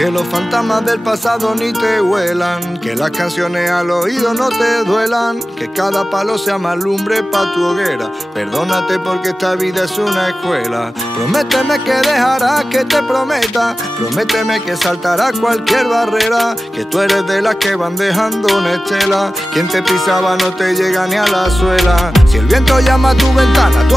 Que los fantasmas del pasado ni te huelan, que las canciones al oído no te duelan, que cada palo sea más lumbre pa' tu hoguera. Perdónate porque esta vida es una escuela. Prométeme que dejarás que te prometa, prométeme que saltará cualquier barrera, que tú eres de las que van dejando una estela. Quien te pisaba no te llega ni a la suela. Si el viento llama a tu ventana, tú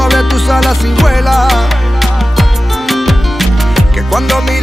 abres tus alas y vuela.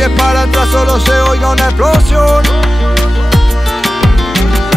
Para atrás solo se oiga una explosión.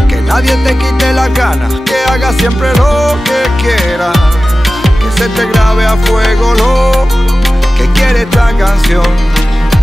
Que nadie te quite las ganas, que hagas siempre lo que quieras. Que se te grabe a fuego lo que quiere esta canción.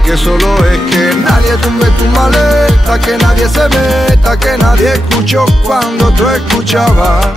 Que solo es que nadie tumbe tu maleta, que nadie se meta, que nadie escuchó cuando tú escuchabas.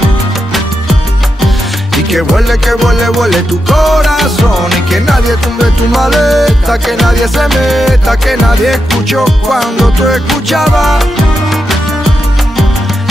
Que vuele, que vuele, vuele tu corazón. Y que nadie tumbe tu maleta Que nadie se meta, que nadie escuchó cuando tú escuchabas.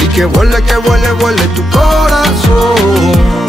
Y que vuele, que vuele, vuele tu corazón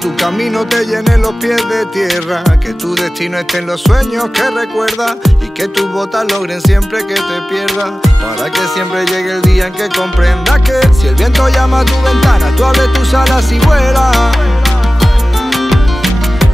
tu camino te llene los pies de tierra, que tu destino esté en los sueños que recuerdas y que tus botas logren siempre que te pierdas, para que siempre llegue el día en que comprendas que si el viento llama a tu ventana, tú abres tus alas y vuelas.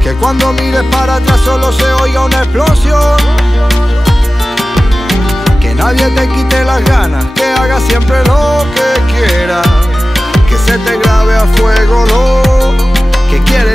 Que cuando mires para atrás solo se oiga una explosión. Que nadie te quite las ganas, que hagas siempre lo que quieras. Que se te grabe a fuego lo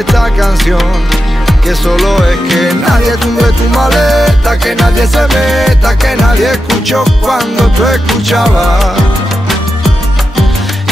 esta canción. Que solo es que nadie tumbe tu maleta, que nadie se meta, que nadie escuchó cuando tú escuchabas.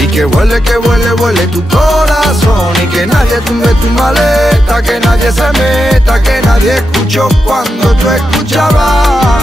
Y que huele, que huele, huele tu corazón. Y que nadie tumbe tu maleta, que nadie se meta, que nadie escuchó cuando tú escuchabas.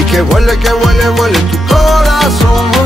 Y que huele, que huele, huele tu corazón.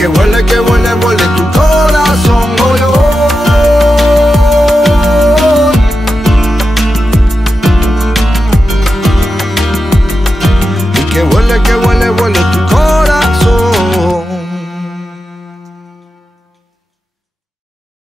Que huele, que huele, huele tu corazón.